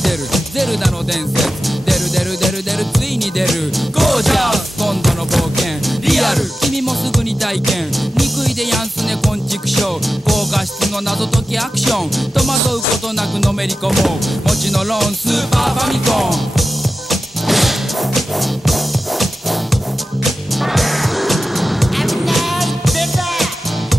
出るゼルダの伝説。出る出る出る出る。ついに出る。ゴージャス。今度の冒険。リアル。君もすぐに体験。憎いでやんすねこんちくしょう高画質の謎解きアクション。戸惑うことなくのめり込もう。持ちのローンスーパーファミコン。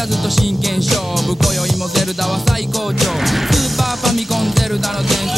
らずと真剣勝負。今宵もゼルダは最高潮。スーパーファミコンゼルダの伝